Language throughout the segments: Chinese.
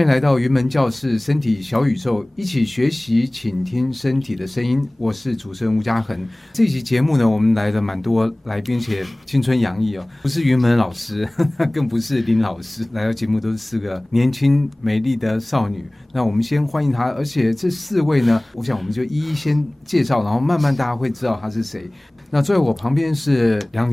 欢迎来到云门教室身体小宇宙，一起学习，倾听身体的声音。我是主持人吴嘉恒。这期节目呢，我们来了蛮多来宾，且青春洋溢哦，不是云门老师，更不是林老师，来到节目都是四个年轻美丽的少女。那我们先欢迎她，而且这四位呢，我想我们就一一先介绍，然后慢慢大家会知道她是谁。那坐在我旁边是梁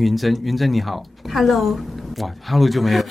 云珍，云珍你好，Hello，哇，Hello 就没有，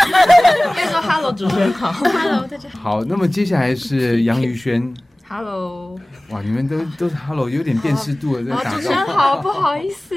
可以说 Hello 主持人好，Hello 大家好。好，那么接下来是杨宇轩，Hello，哇，你们都都是 Hello，有点辨识度的在打。主持人好，不好意思，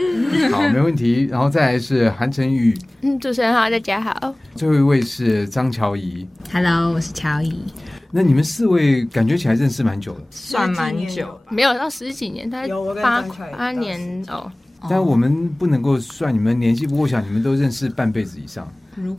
好，没问题。然后再来是韩晨宇，嗯，主持人好，大家好。最后一位是张乔怡，Hello，我是乔怡。那你们四位感觉起来认识蛮久了，算蛮久，没有到十几年，大概八八年哦。但我们不能够算你们年纪不过小，你们都认识半辈子以上。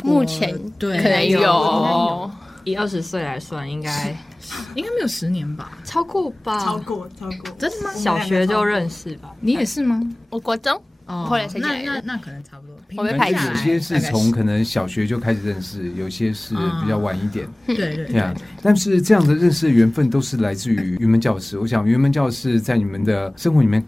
目前对可能有，以二十岁来算，应该 应该没有十年吧？超过吧？超过，超过，真的吗？小学就认识吧？你也是吗？我国中。哦，后来才那那那可能差不多。我们排有些是从可能小学就开始认识，有些是比较晚一点。对对对啊！但是这样的认识的缘分都是来自于云门教师。我想云门教师在你们的生活里面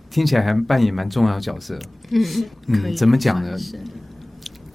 听起来还扮演蛮重要的角色。嗯嗯，怎么讲呢？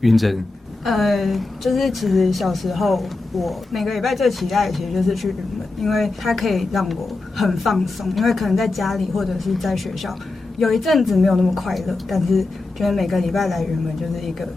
云珍，呃，就是其实小时候我每个礼拜最期待的其实就是去云门，因为它可以让我很放松。因为可能在家里或者是在学校。有一阵子没有那么快乐，但是觉得每个礼拜来云门就是一个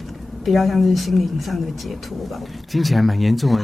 比较像是心灵上的解脱吧。听起来蛮严重的，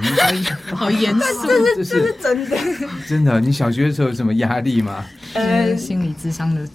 好严肃，这是这是真的。真的，你小学的时候有什么压力吗？呃，心理智商的。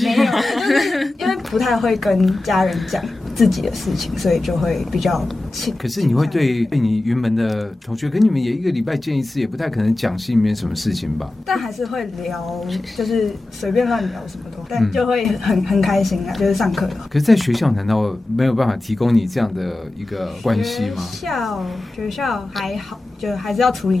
没有，就是因为不太会跟家人讲自己的事情，所以就会比较轻。可是你会对对你云门的同学，跟你们也一个礼拜见一次，也不太可能讲心里面什么事情吧？但还是会聊，就是随便乱聊什么都，但就会很很开心啊，就是上课。可是，在学校难道没有办法提供你这样的一个关系吗？学校学校还好，就还是要处理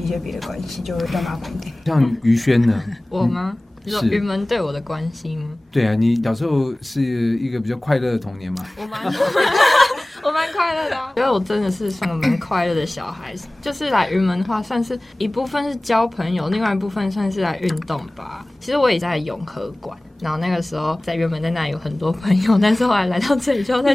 一些别的关系，就会比较麻烦一点。像于轩呢？我吗？你说云门对我的关心吗？对啊，你小时候是一个比较快乐的童年嘛？我蛮，我蛮快乐的啊，因为我真的是算个蛮快乐的小孩。就是来云门的话，算是一部分是交朋友，另外一部分算是来运动吧。其实我也在永和馆，然后那个时候在原本在那里有很多朋友，但是后来来到这里就要再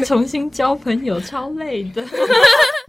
重新交朋友，超累的。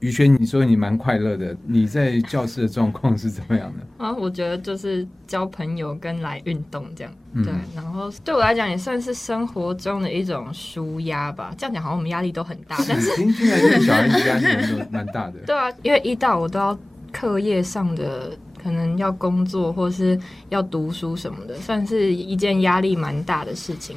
于轩，你说你蛮快乐的，你在教室的状况是怎么样的？啊，我觉得就是交朋友跟来运动这样，嗯、对。然后对我来讲也算是生活中的一种舒压吧。这样讲好像我们压力都很大，但是听起来这个小孩子压力都蛮大的。对啊，因为一到我都要课业上的。可能要工作或是要读书什么的，算是一件压力蛮大的事情。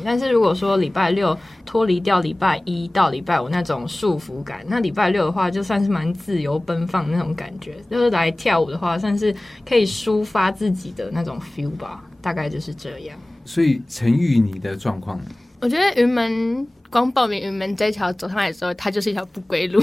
但是如果说礼拜六脱离掉礼拜一到礼拜五那种束缚感，那礼拜六的话就算是蛮自由奔放的那种感觉。就是来跳舞的话，算是可以抒发自己的那种 feel 吧，大概就是这样。所以陈玉你的状况，我觉得云门。光报名云门这一条走上来的时候，它就是一条不归路。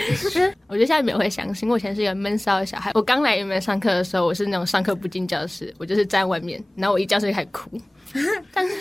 我觉得现在没有会相信，我以前是一个闷骚的小孩。我刚来云门上课的时候，我是那种上课不进教室，我就是站外面，然后我一教室就开始哭。但是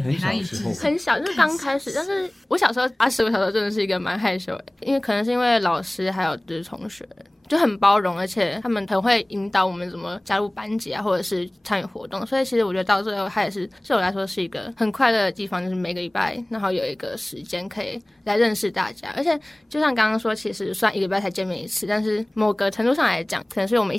很小时候，很小，就是刚开始。但是我小时候啊，十我小时候真的是一个蛮害羞的，因为可能是因为老师还有就是同学。就很包容，而且他们很会引导我们怎么加入班级啊，或者是参与活动。所以其实我觉得到最后，它也是对我来说是一个很快乐的地方，就是每个礼拜然后有一个时间可以来认识大家。而且就像刚刚说，其实算一个礼拜才见面一次，但是某个程度上来讲，可能是我们一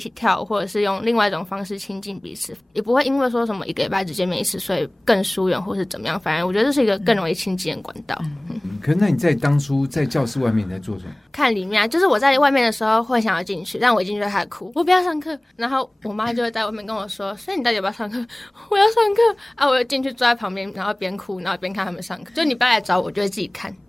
起跳舞，或者是用另外一种方式亲近彼此，也不会因为说什么一个礼拜只见面一次，所以更疏远或是怎么样。反正我觉得这是一个更容易亲近的管道。嗯，可是那你在当初在教室外面你在做什么？看里面啊，就是我在外面的时候会想要进去，但我一进去。他哭，我不要上课。然后我妈就会在外面跟我说：“所以你到底要不要上课？” 我要上课啊！我就进去坐在旁边，然后边哭，然后边看他们上课。就你不要来找我，我就会自己看。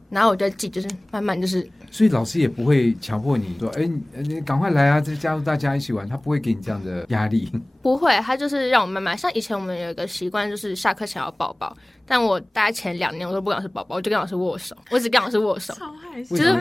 然后我就自己，就是慢慢就是。所以老师也不会强迫你说：“哎，你赶快来啊，再加入大家一起玩。”他不会给你这样的压力。不会，他就是让我慢慢。像以前我们有一个习惯，就是下课前要抱抱。但我大概前两年我都不敢是宝宝，我就跟老师握手，我只跟老师握手。超害羞，就是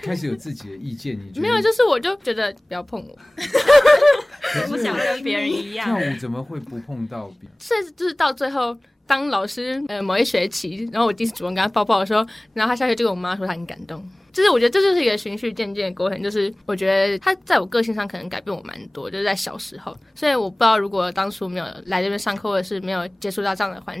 开始有自己的意见，你没有，就是我就觉得不要碰我，我不想跟别人一样。跳舞怎么会不碰到别人？是就是到最后，当老师呃某一学期，然后我第一次主动跟他抱抱的时候，然后他下学就跟我妈说他很感动。就是我觉得这就是一个循序渐进的过程。就是我觉得他在我个性上可能改变我蛮多，就是在小时候。所以我不知道如果当初没有来这边上课，或者是没有接触到这样的环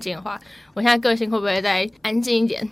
境的话，我现在个性会不会再安静一点？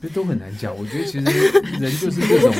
这都很难讲。我觉得其实人就是各种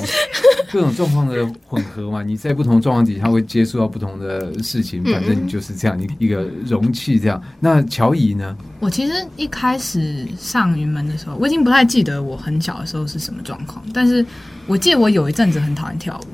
各种状况的混合嘛。你在不同状况底下会接触到不同的事情，反正你就是这样，你一个容器这样。那乔怡呢？我其实一开始上云门的时候，我已经不太记得我很小的时候是什么状况，但是我记得我有一阵子很讨厌跳舞。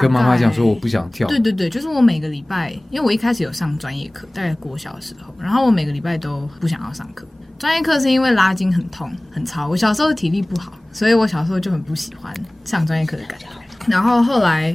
跟妈妈讲说我不想跳。对对对，就是我每个礼拜，因为我一开始有上专业课，大概国小的时候，然后我每个礼拜都不想要上课。专业课是因为拉筋很痛很糙，我小时候体力不好，所以我小时候就很不喜欢上专业课的感觉。然后后来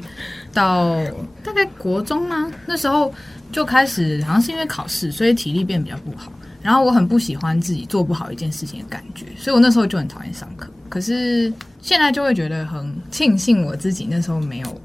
到大概国中吗？那时候就开始好像是因为考试，所以体力变比较不好。然后我很不喜欢自己做不好一件事情的感觉，所以我那时候就很讨厌上课。可是现在就会觉得很庆幸我自己那时候没有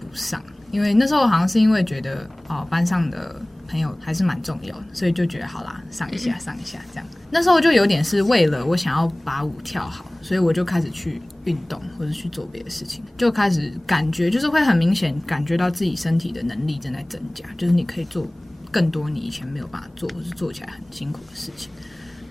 不。上，因为那时候好像是因为觉得哦，班上的朋友还是蛮重要，所以就觉得好啦，上一下上一下这样。那时候就有点是为了我想要把舞跳好，所以我就开始去运动或者去做别的事情，就开始感觉就是会很明显感觉到自己身体的能力正在增加，就是你可以做更多你以前没有办法做或是做起来很辛苦的事情。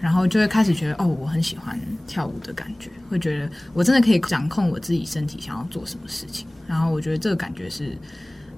然后就会开始觉得，哦，我很喜欢跳舞的感觉，会觉得我真的可以掌控我自己身体想要做什么事情。然后我觉得这个感觉是，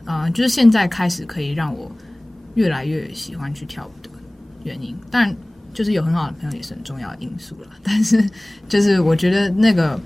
呃，就是现在开始可以让我越来越喜欢去跳舞的原因。但就是有很好的朋友也是很重要的因素了。但是就是我觉得那个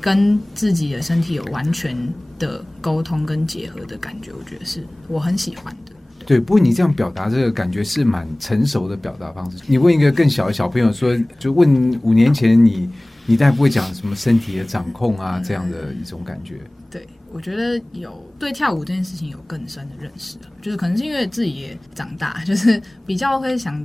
跟自己的身体有完全的沟通跟结合的感觉，我觉得是我很喜欢的。对，不过你这样表达这个感觉是蛮成熟的表达方式。你问一个更小的小朋友说，就问五年前你，你大概不会讲什么身体的掌控啊这样的一种感觉。对。我觉得有对跳舞这件事情有更深的认识，就是可能是因为自己也长大，就是比较会想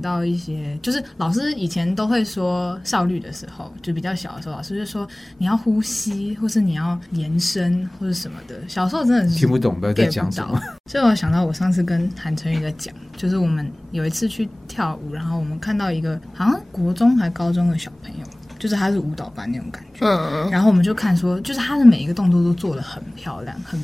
到一些，就是老师以前都会说少律的时候，就比较小的时候，老师就说你要呼吸，或是你要延伸，或是什么的。小时候真的是听不懂，不知道在讲什么。所以我想到我上次跟韩晨宇在讲，就是我们有一次去跳舞，然后我们看到一个好像国中还高中的小朋友。就是他是舞蹈班那种感觉，嗯，然后我们就看说，就是他的每一个动作都做的很漂亮，很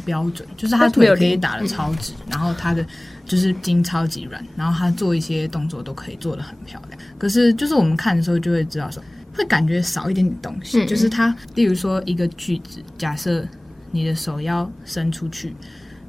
标准，就是他腿可以打的超直，然后他的就是筋超级软，然后他做一些动作都可以做的很漂亮。可是就是我们看的时候就会知道说，会感觉少一点点东西，就是他，例如说一个句子，假设你的手要伸出去，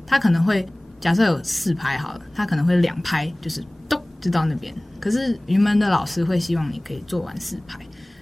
他可能会假设有四拍好了，他可能会两拍就是咚就到那边，可是云门的老师会希望你可以做完四拍。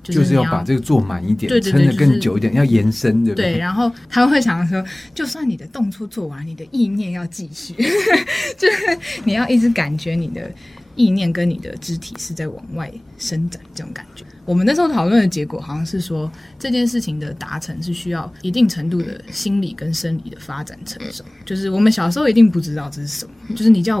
就是要把这个做满一点，撑得更久一点，要延伸，对不对？对，然后他们会想说，就算你的动作做完，你的意念要继续，就是你要一直感觉你的意念跟你的肢体是在往外伸展，这种感觉。我们那时候讨论的结果好像是说，这件事情的达成是需要一定程度的心理跟生理的发展成熟。就是我们小时候一定不知道这是什么，就是你叫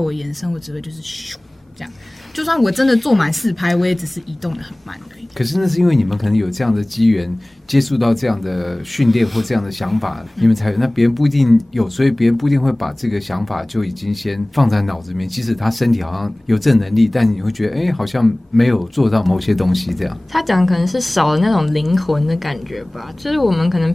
我延伸，我只会就是咻这样。就算我真的做满四拍，我也只是移动的很慢而已。可是那是因为你们可能有这样的机缘，接触到这样的训练或这样的想法，你们才有。那别人不一定有，所以别人不一定会把这个想法就已经先放在脑子里面。即使他身体好像有这能力，但你会觉得，哎，好像没有做到某些东西这样。他讲可能是少了那种灵魂的感觉吧。就是我们可能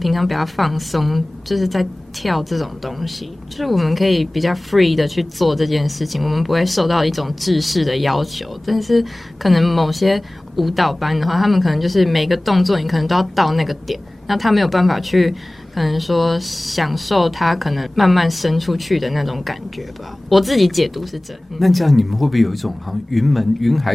平常比较放松，就是在跳这种东西，就是我们可以比较 free 的去做这件事情，我们不会受到一种制式的要求。但是可能某些。舞蹈班的话，他们可能就是每个动作，你可能都要到那个点，那他没有办法去，可能说享受他可能慢慢伸出去的那种感觉吧。我自己解读是这样。那这样你们会不会有一种好像云门云孩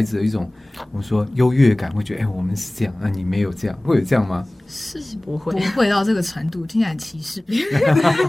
子的一种，我们说优越感，会觉得哎、欸，我们是这样，那你没有这样，会有这样吗？是不会，不会到这个程度，听起来歧视别人。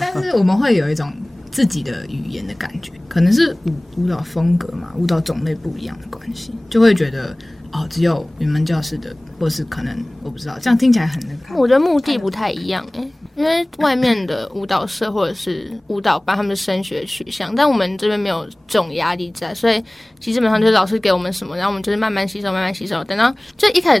但是我们会有一种自己的语言的感觉，可能是舞舞蹈风格嘛，舞蹈种类不一样的关系，就会觉得。哦，只有你们教室的，或是可能我不知道，这样听起来很那个。我觉得目的不太一样哎，因为外面的舞蹈社或者是舞蹈班，他们的升学取向，但我们这边没有这种压力在，所以其实基本上就是老师给我们什么，然后我们就是慢慢吸收，慢慢吸收。等到就一开始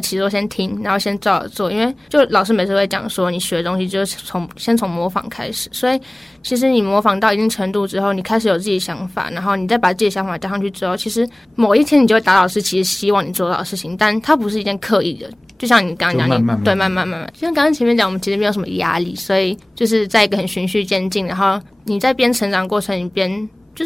其实我先听，然后先照着做，因为就老师每次会讲说，你学的东西就是从先从模仿开始，所以其实你模仿到一定程度之后，你开始有自己想法，然后你再把自己的想法加上去之后，其实某一天你就会打老师其实希望你做到。事情，但它不是一件刻意的，就像你刚刚讲，你对慢慢慢慢，就像刚刚前面讲，我们其实没有什么压力，所以就是在一个很循序渐进，然后你在边成长过程里边，就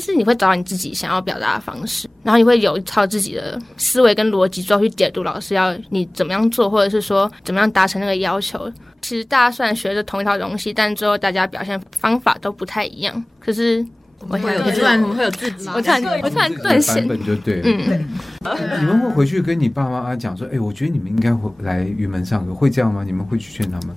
是你会找到你自己想要表达的方式，然后你会有一套自己的思维跟逻辑，之后去解读老师要你怎么样做，或者是说怎么样达成那个要求。其实大家虽然学着同一套东西，但最后大家表现方法都不太一样。可是我突然，我们会有自己，我突然，我突然顿显，版本就对了。嗯，你们会回去跟你爸爸妈妈讲说，哎、欸，我觉得你们应该会来云门上课，会这样吗？你们会去劝他们？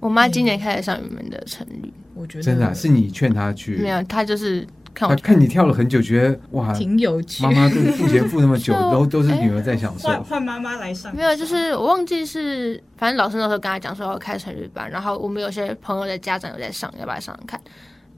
我妈今年开始上云门的成语，我觉得真的、啊、是你劝她去，没有，她就是。看，看你跳了很久，觉得哇，挺有趣。妈妈都付钱付那么久，都都是女儿在享受。换换妈妈来上，没有，就是我忘记是，反正老师那时候跟他讲说要开成语班，然后我们有些朋友的家长有在上，要不要上看？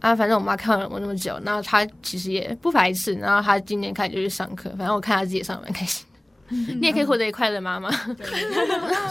啊，反正我妈看了我那么久，然后她其实也不排斥，然后她今年开始就去上课，反正我看她自己上蛮开心的。你也可以获得一快乐妈妈，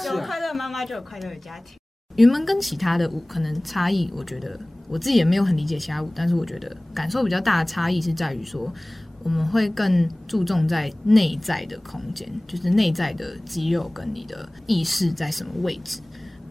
有快乐妈妈就有快乐的家庭。云门跟其他的舞可能差异，我觉得我自己也没有很理解其他舞，但是我觉得感受比较大的差异是在于说，我们会更注重在内在的空间，就是内在的肌肉跟你的意识在什么位置。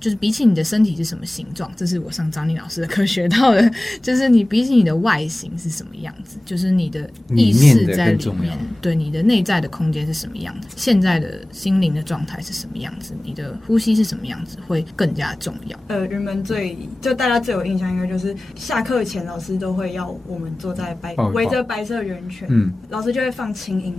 就是比起你的身体是什么形状，这是我上张宁老师的课学到的。就是你比起你的外形是什么样子，就是你的意识在里面，对你的内在的空间是什么样子，现在的心灵的状态是什么样子，你的呼吸是什么样子，会更加重要。呃，人们最就大家最有印象，应该就是下课前老师都会要我们坐在白围着白色圆圈，嗯，老师就会放轻音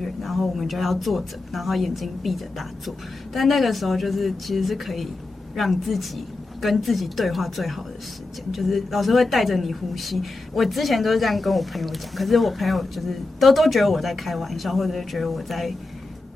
乐，然后我们就要坐着，然后眼睛闭着打坐。但那个时候就是其实是可以。让自己跟自己对话最好的时间，就是老师会带着你呼吸。我之前都是这样跟我朋友讲，可是我朋友就是都都觉得我在开玩笑，或者是觉得我在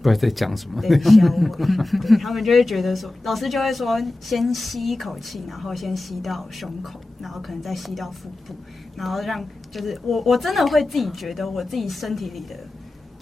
不知道在讲什么，在笑我。对，他们就会觉得说，老师就会说，先吸一口气，然后先吸到胸口，然后可能再吸到腹部，然后让就是我我真的会自己觉得我自己身体里的。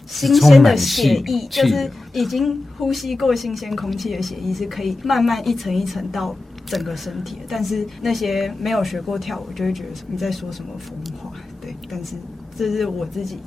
新鲜的血液，就是已经呼吸过新鲜空气的血液，是可以慢慢一层一层到整个身体的。但是那些没有学过跳舞，就会觉得你在说什么疯话。对，但是这是我自己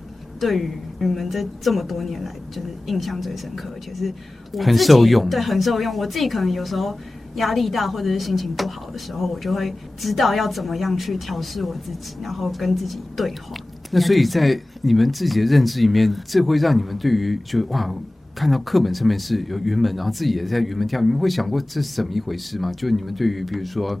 对于你们这这么多年来，就是印象最深刻，而且是我自己很受用。对，很受用。我自己可能有时候压力大或者是心情不好的时候，我就会知道要怎么样去调试我自己，然后跟自己对话。那所以在你们自己的认知里面，这会让你们对于就哇，看到课本上面是有云门，然后自己也在云门跳，你们会想过这是怎么一回事吗？就你们对于比如说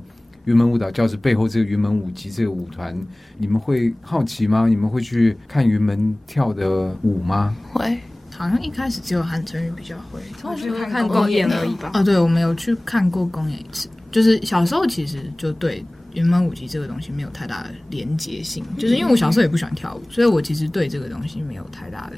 云门舞蹈教室背后这个云门舞集这个舞团，你们会好奇吗？你们会去看云门跳的舞吗？会，好像一开始只有韩晨宇比较会，我去看公演而已吧。哦，对，我没有去看过公演一次，就是小时候其实就对。云门舞集这个东西没有太大的连结性，就是因为我小时候也不喜欢跳舞，所以我其实对这个东西没有太大的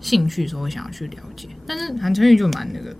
兴趣，说我想要去了解。但是韩成宇就蛮那个，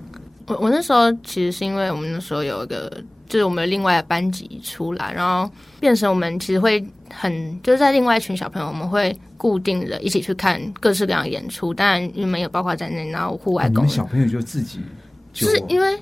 我我那时候其实是因为我们那时候有一个，就是我们另外的班级出来，然后变成我们其实会很就是在另外一群小朋友，我们会固定的一起去看各式各样的演出，当然云门也包括在内，然后户外工、啊、小朋友就自己就，就是因为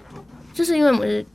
就是因为我们是。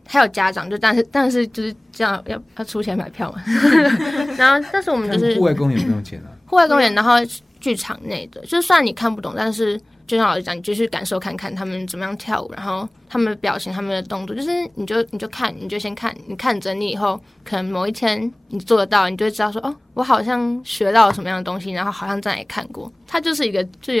还有家长，就但是但是就是这样要要出钱买票嘛，然后但是我们就是户外公园不用钱啊，户外公园，然后剧场内的，就算你看不懂，但是。就像老师讲，你就去感受看看他们怎么样跳舞，然后他们的表情、他们的动作，就是你就你就看，你就先看，你看整理以后，可能某一天你做得到，你就会知道说，哦，我好像学到了什么样的东西，然后好像在哪里看过。它就是一个，就有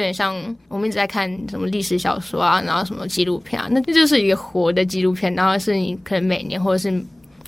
点像我们一直在看什么历史小说啊，然后什么纪录片啊，那这就是一个活的纪录片，然后是你可能每年或者是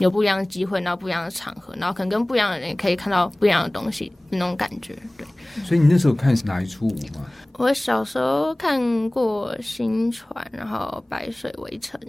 有不一样的机会，然后不一样的场合，然后可能跟不一样的人也可以看到不一样的东西，那种感觉，对。所以你那时候看是哪一出舞吗？我小时候看过《新传》，然后《白水围城》、《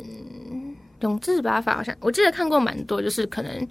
永字八法》，好像我记得看过蛮多。就是可能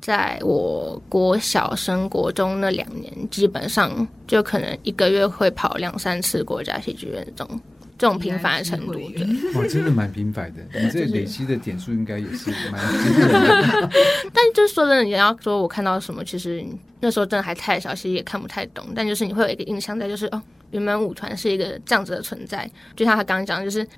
在我国小升国中那两年，基本上就可能一个月会跑两三次国家戏剧院这种。这种频繁的程度，对，哇，真的蛮频繁的。你这累积的点数应该也是蛮惊人的。但就是说真的，你要说我看到什么，其实那时候真的还太小，其实也看不太懂。但就是你会有一个印象在，就是哦，云门舞团是一个这样子的存在。就像他刚刚讲，就是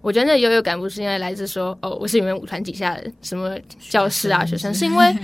我觉得那个优越感不是因为来自说哦，我是云门舞团底下的什么教师啊学生，是因为。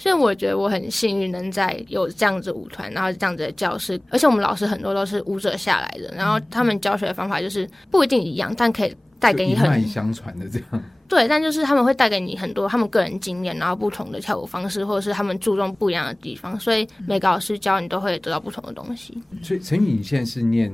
所以我觉得我很幸运能在有这样子舞团，然后这样子的教室，而且我们老师很多都是舞者下来的，然后他们教学的方法就是不一定一样，但可以带给你很一脉相传的这样。对，但就是他们会带给你很多他们个人经验，然后不同的跳舞方式，或者是他们注重不一样的地方，所以每个老师教你都会得到不同的东西。所以陈宇，你现在是念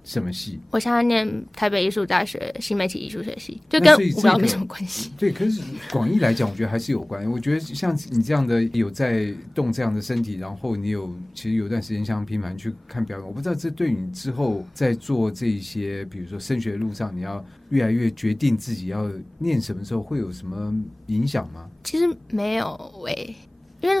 什么系？我现在念台北艺术大学新媒体艺术学系，就跟舞蹈没什么关系。对，可是广义来讲，我觉得还是有关系。我觉得像你这样的有在动这样的身体，然后你有其实有段时间像频繁去看表演，我不知道这对你之后在做这一些，比如说升学路上，你要越来越决定自己要念什么。时候会有什么影响吗？其实没有诶、欸，因为那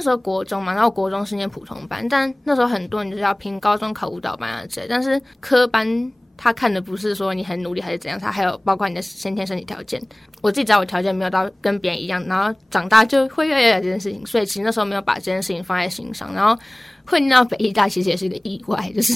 时候国中嘛，然后国中是念普通班，但那时候很多人就是要拼高中考舞蹈班啊之类。但是科班他看的不是说你很努力还是怎样，他还有包括你的先天身体条件。我自己知道我条件没有到跟别人一样，然后长大就会越来越这件事情，所以其实那时候没有把这件事情放在心上。然后会念到北艺大其实也是一个意外，就是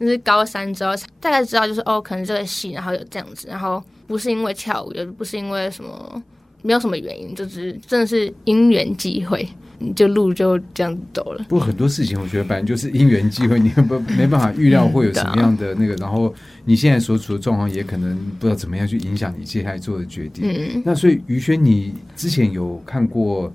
就是高三之后大概知道就是哦，可能这个戏然后有这样子，然后。不是因为跳舞，也不是因为什么，没有什么原因，就只是真的是因缘际会，你就路就这样子走了。不过很多事情，我觉得反正就是因缘际会，你不没办法预料会有什么样的那个，然后你现在所处的状况也可能不知道怎么样去影响你接下来做的决定。嗯，那所以于轩，你之前有看过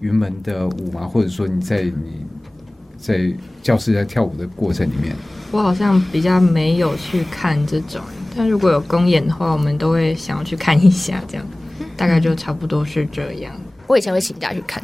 云门的舞吗？或者说你在你在教室在跳舞的过程里面，我好像比较没有去看这种。但如果有公演的话，我们都会想要去看一下，这样大概就差不多是这样。我以前会请假去看。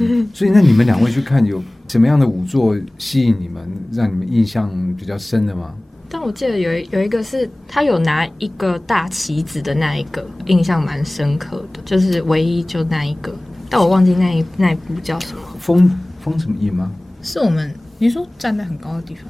嗯，所以那你们两位去看有什么样的舞作吸引你们，让你们印象比较深的吗？但我记得有有一个是他有拿一个大旗子的那一个，印象蛮深刻的，就是唯一就那一个，但我忘记那一那一部叫什么。风风什么音吗？是我们你说站在很高的地方。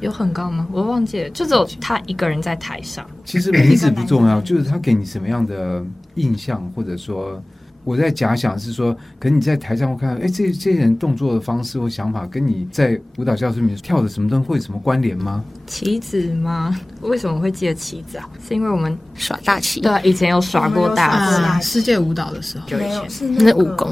有很高吗？我忘记了，就只有他一个人在台上。其实名字不重要，就是他给你什么样的印象，或者说。我在假想是说，可能你在台上会看到，哎，这这些人动作的方式或想法，跟你在舞蹈教室里面跳的什么东西会有什么关联吗？棋子吗？为什么会记得棋子啊？是因为我们耍大旗，对，以前有耍过大旗，啊，世界舞蹈的时候，没有，是那武功。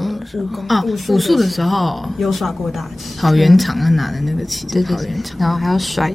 武功。啊，武术的时候有耍过大旗，跑圆场啊，拿的那个旗子，跑圆场，然后还要甩。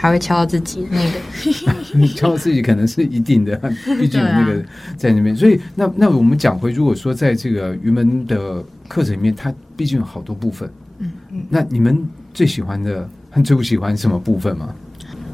还会敲到自己那个，敲到自己可能是一定的，毕竟有那个在那边。所以那那我们讲回，如果说在这个云门的课程里面，它毕竟有好多部分。嗯嗯，那你们最喜欢的和最不喜欢什么部分吗？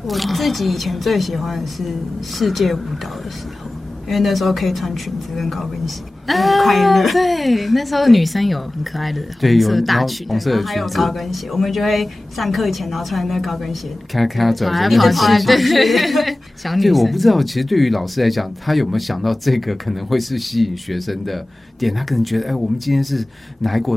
我自己以前最喜欢的是世界舞蹈的时候。因为那时候可以穿裙子跟高跟鞋，很快乐。对，那时候女生有很可爱的红色大裙，红色的裙子，还有高跟鞋。我们就会上课前，然后穿那高跟鞋，看看他走，一直跑，对对对。想，对，我不知道，其实对于老师来讲，他有没有想到这个可能会是吸引学生的点？他可能觉得，哎，我们今天是哪一国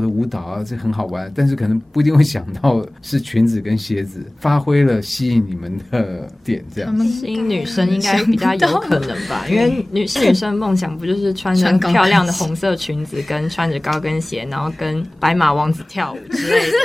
的舞蹈啊，这很好玩。但是可能不一定会想到是裙子跟鞋子发挥了吸引你们的点，这样。吸引女生应该比较有可能吧，因为女。是女生梦想不就是穿着漂亮的红色裙子，跟穿着高跟鞋，然后跟白马王子跳舞之类的？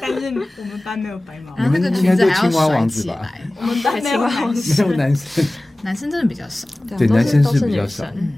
但是我们班没有白马王子，那个裙子还要甩起来。我们班没有王子，没有男生，男生真的比较少。对，男生是比较少。嗯，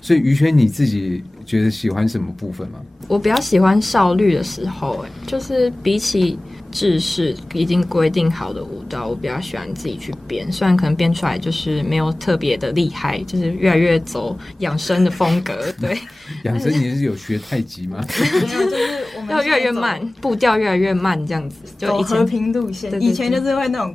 所以于轩你自己觉得喜欢什么部分吗？我比较喜欢少律的时候，哎，就是比起。制式已经规定好的舞蹈，我比较喜欢自己去编。虽然可能编出来就是没有特别的厉害，就是越来越走养生的风格。对，养生你是有学太极吗？没有，就是我们要越来越慢，步调越来越慢，这样子。就以前和平路线，以前就是会那种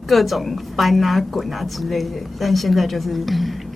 各种翻啊、滚啊之类的，但现在就是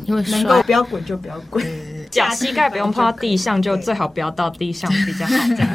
因为能够不要滚就不要滚。脚膝盖不用碰到地上，就最好不要到地上比较好。这样。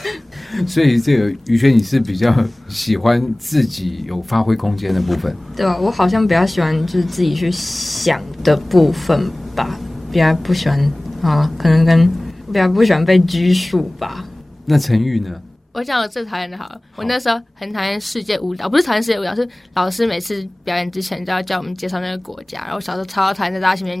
所以这个于轩，你是比较喜欢自己有发挥空间的部分，对吧？我好像比较喜欢就是自己去想的部分吧，比较不喜欢啊，可能跟比较不喜欢被拘束吧。那陈玉呢？我讲我最讨厌的好了，我那时候很讨厌世界舞蹈，不是讨厌世界舞蹈，是老师每次表演之前都要叫我们介绍那个国家，然后我小时候超讨厌在大家前面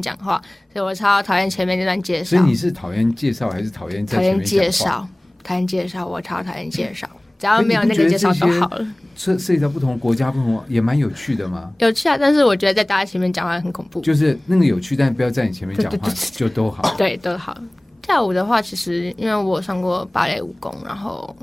讲话，所以我超讨厌前面那段介绍。所以你是讨厌介绍还是讨厌在前面讲话？讨厌介绍，讨厌介绍，我超讨厌介绍，只要没有那个介绍就好了。涉涉及到不同国家不同，也蛮有趣的嘛。有趣啊，但是我觉得在大家前面讲话很恐怖。就是那个有趣，但不要在你前面讲话，就都好。对，都好。跳舞的话，其实因为我上过芭蕾舞功，然后。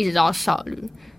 一直到少女，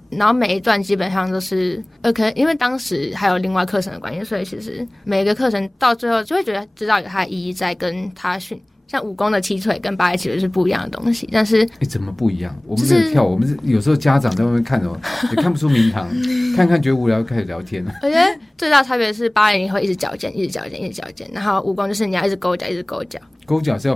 然后每一段基本上都是呃，可能因为当时还有另外课程的关系，所以其实每个课程到最后就会觉得知道有它的意义在，跟他训。像武功的七腿跟芭蕾其实是不一样的东西，但是哎，怎么不一样？我们在跳，我们是有时候家长在外面看哦，也看不出名堂，看看觉得无聊，开始聊天了。我觉得最大差别是芭蕾你会一直脚尖，一直脚尖，一直脚尖，然后武功就是你要一直勾脚，一直勾脚。勾脚是要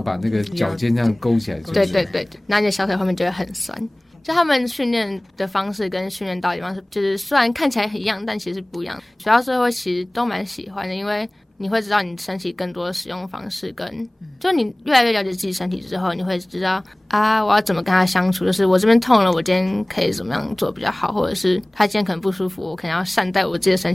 把那个脚尖这样勾起来，对对对对，那你的小腿后面就会很酸。就他们训练的方式跟训练到底方式，就是虽然看起来很一样，但其实不一样。学校社会其实都蛮喜欢的，因为。你会知道你身体更多的使用方式，跟就你越来越了解自己身体之后，你会知道啊，我要怎么跟他相处。就是我这边痛了，我今天可以怎么样做比较好，或者是他今天可能不舒服，我可能要善待我自己的身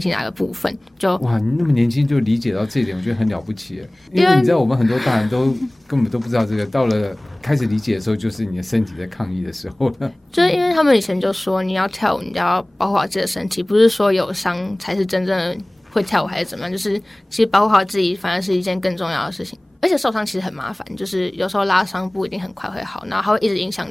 体哪个部分。就哇，你那么年轻就理解到这一点，我觉得很了不起。因为你知道，我们很多大人都根本都不知道这个，到了开始理解的时候，就是你的身体在抗议的时候了。就是因为他们以前就说，你要跳舞，你就要保护好自己的身体，不是说有伤才是真正的。会跳舞还是怎么样？就是其实保护好自己，反而是一件更重要的事情。而且受伤其实很麻烦，就是有时候拉伤不一定很快会好，然后还会一直影响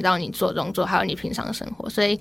到你做动作，还有你平常的生活。所以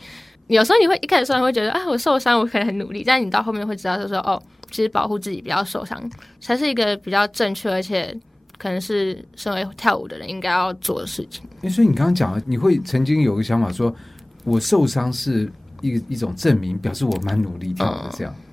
有时候你会一开始虽然会觉得啊，我受伤，我可能很努力，但你到后面会知道，就是说哦，其实保护自己不要受伤，才是一个比较正确，而且可能是身为跳舞的人应该要做的事情。所以你刚刚讲，你会曾经有个想法说，我受伤是一一种证明，表示我蛮努力跳的这样。嗯，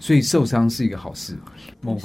所以受伤是一个好事。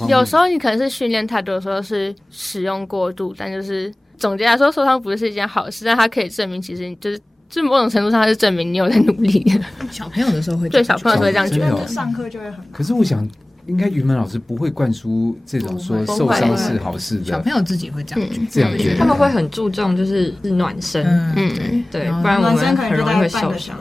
有时候你可能是训练太多的时候是使用过度，但就是总结来说，受伤不是一件好事，但它可以证明，其实就是就某种程度上，它是证明你有在努力。小朋友的时候会对小朋友会这样觉得，上课就会很。可是我想，应该云门老师不会灌输这种说受伤是好事的。小朋友自己会这样觉得，这样觉得他们会很注重就是暖身，嗯，对，不然我们很容易会受伤。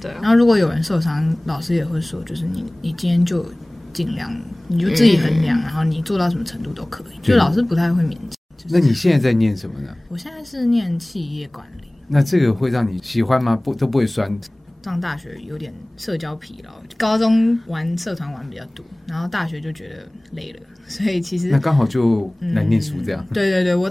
对，然后如果有人受伤，老师也会说，就是你你今天就尽量，你就自己衡量，然后你做到什么程度都可以。就老师不太会勉强。那你现在在念什么呢？我现在是念企业管理。那这个会让你喜欢吗？不，都不会酸。上大学有点社交疲劳，高中玩社团玩比较多，然后大学就觉得累了，所以其实那刚好就来念书这样。嗯、对对对，我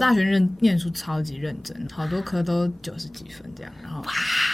大学认念书超级认真，好多科都九十几分这样，然后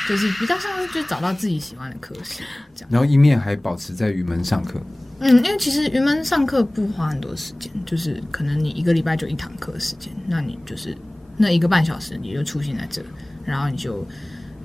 就是比较像是就找到自己喜欢的科系这样。然后一面还保持在云门上课。嗯，因为其实云门上课不花很多时间，就是可能你一个礼拜就一堂课时间，那你就是那一个半小时你就出现在这，然后你就。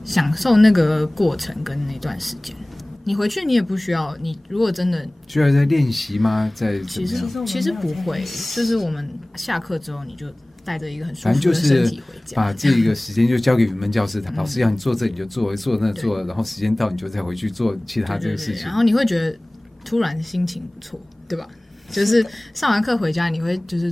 享受那个过程跟那段时间，你回去你也不需要。你如果真的需要在练习吗？在其实其实不会，就是我们下课之后你就带着一个很舒服的身体回家，把这一个时间就交给云门教室，老师让你做这你就做，做那做，然后时间到你就再回去做其他这个事情。然后你会觉得突然心情不错，对吧？就是上完课回家，你会就是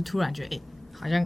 突然觉得哎，好像。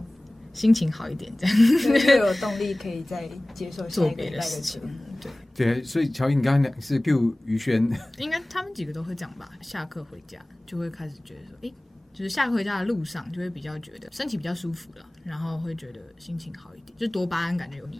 心情好一点，这样就有动力可以再接受下一个礼拜的事。对对，所以乔颖刚刚讲是 Q 于轩，应该他们几个都会讲吧？下课回家就会开始觉得说，哎、欸。就是下课回家的路上，就会比较觉得身体比较舒服了，然后会觉得心情好一点，就多巴胺感觉有你。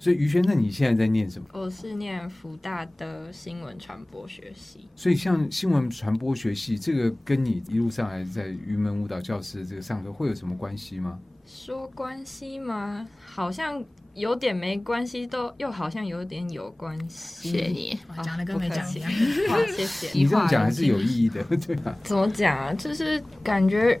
所以于轩，那你现在在念什么？我是念福大的新闻传播学系。所以像新闻传播学系这个，跟你一路上来在云门舞蹈教室这个上课会有什么关系吗？说关系吗？好像。有点没关系，都又好像有点有关系。谢谢你，讲的跟没讲一样。好，谢谢。你这样讲还是有意义的，对吧？怎么讲啊？就是感觉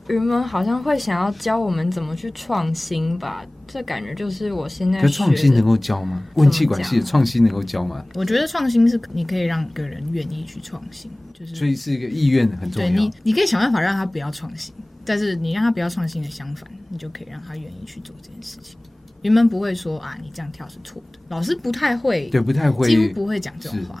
云门好像会想要教我们怎么去创新吧？这感觉就是我现在。可创新能够教吗？问气管系的创新能够教吗？我觉得创新是你可以让个人愿意去创新，就是所以是一个意愿很重要。对你，你可以想办法让他不要创新，但是你让他不要创新的相反，你就可以让他愿意去做这件事情。云门不会说啊，你这样跳是错的。老师不太会，对，不太会，几乎不会讲这种话。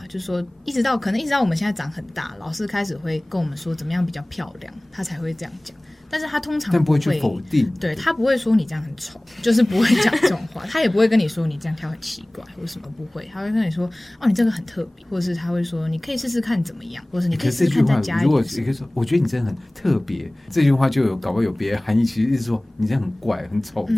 是就是说，一直到可能一直到我们现在长很大，老师开始会跟我们说怎么样比较漂亮，他才会这样讲。但是他通常不会，但不会去否定，对，他不会说你这样很丑，就是不会讲这种话。他也不会跟你说你这样跳很奇怪或者什么，不会。他会跟你说哦，你这个很特别，或者是他会说你可以试试看怎么样，或者是你可以试试看再加一。如果你可以说，我觉得你真的很特别，这句话就有搞不好有别的含义。其实是说你这样很怪很丑，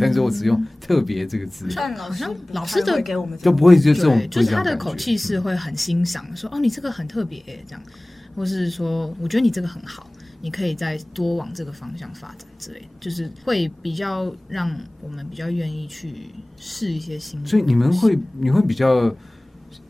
但是我只用特别这个字。算好像老师的给我们就不会就这种，就是他的口气是会很欣赏，说哦你这个很特别这样，或是说我觉得你这个很好。你可以再多往这个方向发展之类的，就是会比较让我们比较愿意去试一些新的。所以你们会，你会比较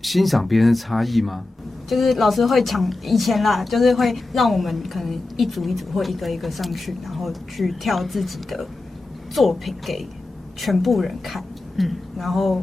欣赏别人的差异吗？就是老师会抢以前啦，就是会让我们可能一组一组或一个一个上去，然后去跳自己的作品给全部人看。嗯，然后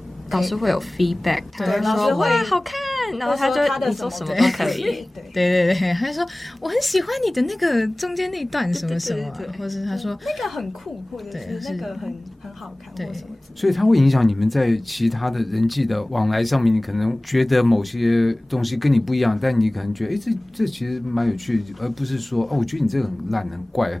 老师会有 feedback，对，老师会好看。然后他就他的你说什么都可以，对对对对，他就说我很喜欢你的那个中间那段什么什么，或是他说那个很酷，或者是那个很很好看，或什么。所以他会影响你们在其他的人际的往来上面，你可能觉得某些东西跟你不一样，但你可能觉得哎，这这其实蛮有趣的，而不是说哦，我觉得你这个很烂、很怪、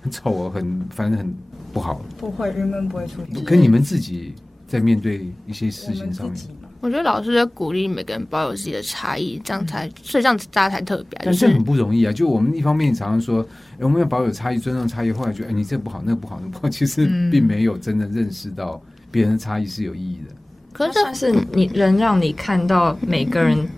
很丑哦，很反正很不好。不会，人们不会出现。跟你们自己在面对一些事情上面。我觉得老师在鼓励每个人保有自己的差异，这样才所以这样子大家才特别。但是很不容易啊！就我们一方面常常说，我们要保有差异，尊重差异，后来觉得哎，你这不好，那不好，那不好，其实并没有真的认识到别人的差异是有意义的。可是算是你人让你看到每个人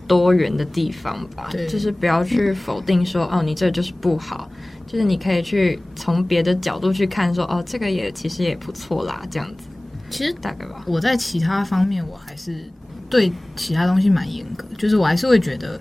多元的地方吧，对，就是不要去否定说哦，你这就是不好，就是你可以去从别的角度去看说哦，这个也其实也不错啦，这样子。其实大概吧，我在其他方面我还是。对其他东西蛮严格，就是我还是会觉得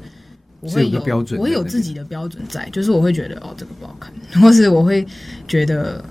我会有，标准，我会有自己的标准在，就是我会觉得哦，这个不好看，或是我会觉得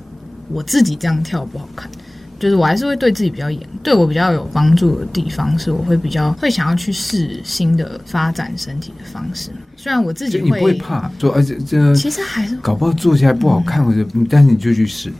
我自己这样跳不好看，就是我还是会对自己比较严。对我比较有帮助的地方是，我会比较会想要去试新的发展身体的方式。虽然我自己会，你不会怕做，而且这其实还是搞不好做起来不好看，或者但是你就去试。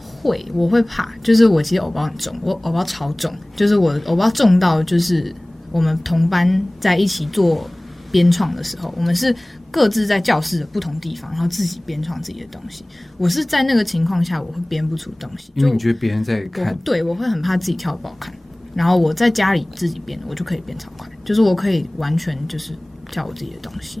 会，我会怕，就是我其实偶包很重，我偶包超重，就是我偶包重到就是。我们同班在一起做编创的时候，我们是各自在教室的不同地方，然后自己编创自己的东西。我是在那个情况下，我会编不出东西，因为你觉得别人在看。对，我会很怕自己跳不好看。然后我在家里自己编，我就可以编超快，就是我可以完全就是跳我自己的东西。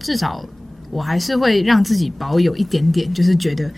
至少我还是会让自己保有一点点，就是觉得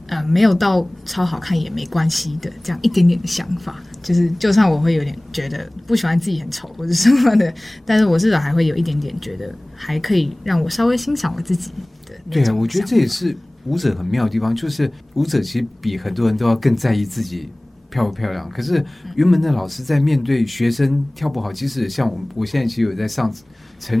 呃没有到超好看也没关系的这样一点点的想法。就是，就算我会有点觉得不喜欢自己很丑或者什么的，但是我至少还会有一点点觉得还可以让我稍微欣赏我自己的。对啊，我觉得这也是舞者很妙的地方，就是舞者其实比很多人都要更在意自己漂不漂亮。可是原本的老师在面对学生跳不好，即使像我，我现在其实有在上成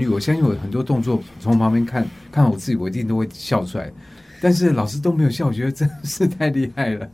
语，我相信我很多动作从旁边看看到我自己，我一定都会笑出来。但是老师都没有笑，我觉得真是太厉害了。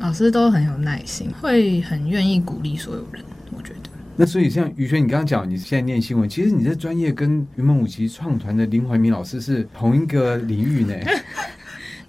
老师都很有耐心，会很愿意鼓励所有人。我觉得。那所以像于轩，你刚刚讲你现在念新闻，其实你的专业跟云梦舞集创团的林怀民老师是同一个领域呢。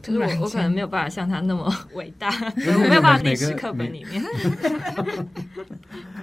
可是我我可能没有办法像他那么 伟大，我没有办法历史课本里面。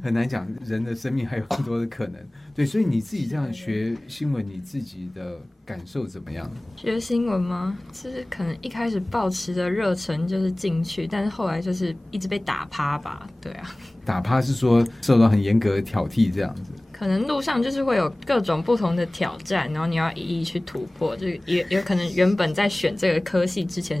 很难讲，人的生命还有很多的可能。对，所以你自己这样学新闻，你自己的感受怎么样？学新闻吗？就是可能一开始抱持的热忱就是进去，但是后来就是一直被打趴吧。对啊，打趴是说受到很严格的挑剔这样子。可能路上就是会有各种不同的挑战，然后你要一一去突破。就也有可能原本在选这个科系之前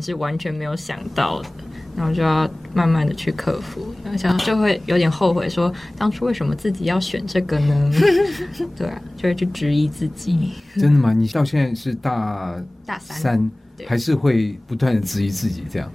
是完全没有想到的，然后就要慢慢的去克服。然后想就会有点后悔，说当初为什么自己要选这个呢？对啊，就会去质疑自己。真的吗？你到现在是大大三，三还是会不断的质疑自己这样？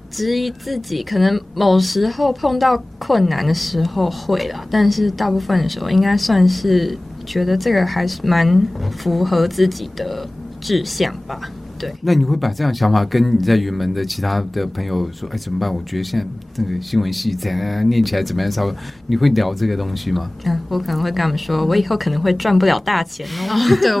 质疑自己，可能某时候碰到困难的时候会啦，但是大部分的时候应该算是觉得这个还是蛮符合自己的志向吧。对，那你会把这样想法跟你在云门的其他的朋友说？哎，怎么办？我觉得现在这个新闻系怎样念起来怎么样？稍微你会聊这个东西吗？嗯，我可能会跟他们说，我以后可能会赚不了大钱哦。哦 对，我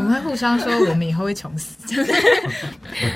们会互相说，我们以后会穷死。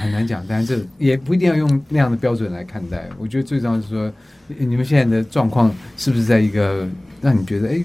很难讲，但是这也不一定要用那样的标准来看待。我觉得最重要是说，你们现在的状况是不是在一个让你觉得哎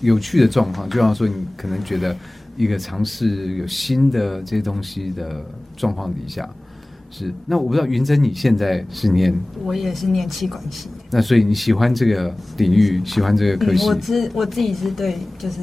有趣的状况？就像说，你可能觉得。一个尝试有新的这些东西的状况底下，是那我不知道云珍你现在是念，我也是念气管系，那所以你喜欢这个领域，喜欢这个科系？嗯、我自我自己是对就是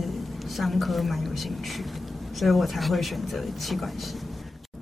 商科蛮有兴趣，所以我才会选择气管系。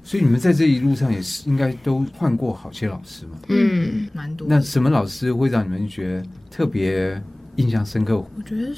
所以你们在这一路上也是应该都换过好些老师嘛？嗯，蛮多。那什么老师会让你们觉得特别印象深刻？我觉得。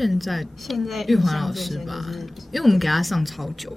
现在现在玉环老师吧，因为我们给他上超久，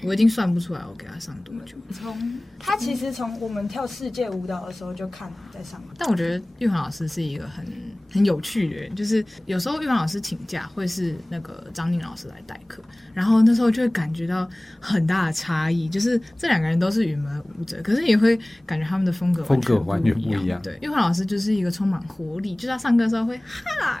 我已经算不出来我给他上多久。从他其实从我们跳世界舞蹈的时候就看在上，但我觉得玉环老师是一个很很有趣的人，就是有时候玉环老师请假，会是那个张宁老师来代课，然后那时候就会感觉到很大的差异，就是这两个人都是云门舞者，可是也会感觉他们的风格风格完全不一样。对，玉环老师就是一个充满活力，就是他上课的时候会哈，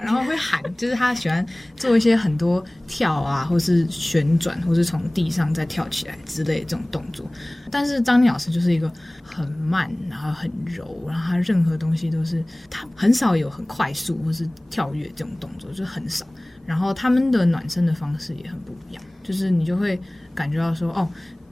然后会喊，就是他喜欢做一些很多跳啊，或是旋转，或是从地上再跳起来之类的这种动作。但是张宁老师就是一个很慢，然后很柔，然后他任何东西都是他很少有很快速或是跳跃这种动作，就很少。然后他们的暖身的方式也很不一样，就是你就会感觉到说，哦，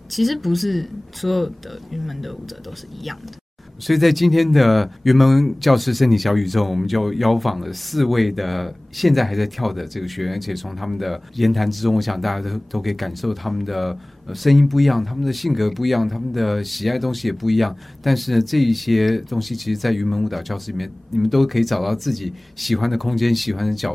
其实不是所有的云门的舞者都是一样的。所以在今天的云门教室身体小宇宙，我们就邀访了四位的现在还在跳的这个学员，而且从他们的言谈之中，我想大家都都可以感受他们的声音不一样，他们的性格不一样，他们的喜爱东西也不一样。但是呢，这一些东西，其实，在云门舞蹈教室里面，你们都可以找到自己喜欢的空间、喜欢的角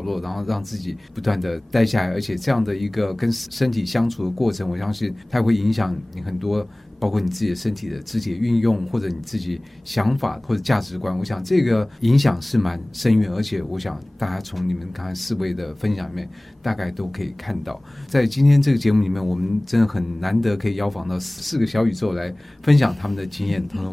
落，然后让自己不断的待下来。而且这样的一个跟身体相处的过程，我相信它会影响你很多。包括你自己的身体的肢体的运用，或者你自己想法或者价值观，我想这个影响是蛮深远，而且我想大家从你们刚才四位的分享里面，大概都可以看到，在今天这个节目里面，我们真的很难得可以邀访到四个小宇宙来分享他们的经验，同时我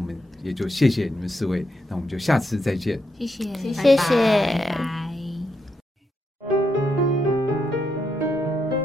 们也就谢谢你们四位，那我们就下次再见，谢谢，谢谢，谢谢。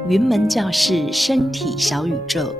云门教室身体小宇宙。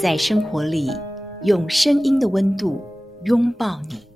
在生活里，用声音的温度拥抱你。